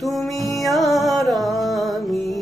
তুমি আর আমি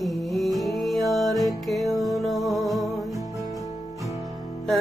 আর কেউ নয়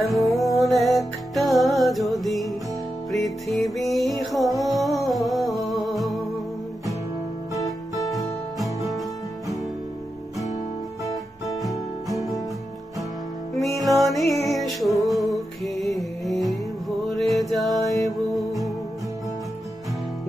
এমন একটা যদি পৃথিবী মিলনে সুখে ভরে যায় বুক।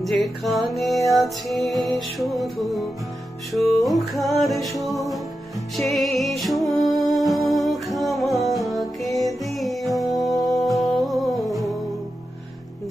যেখানে আছে শুধু সুখ আর সুখ, সেই সুখ আমাকে দিও।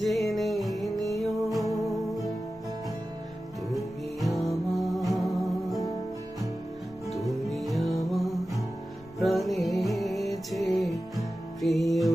জেনে নিও, তুমি তুমি আমার প্রাণের যে প্রিয়।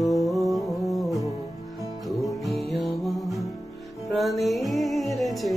যে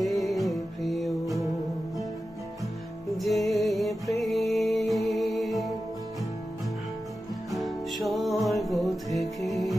প্রিয় যে প্রেম স্বর্গ থেকে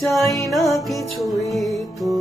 চাই না কিছুই তো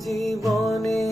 জীবনে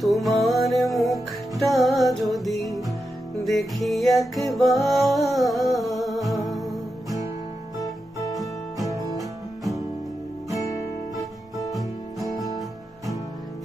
তোমার মুখটা যদি দেখি একবার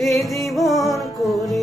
এ জীবন করেছ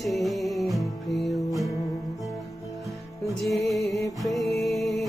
যে প্রিয় যে প্রেম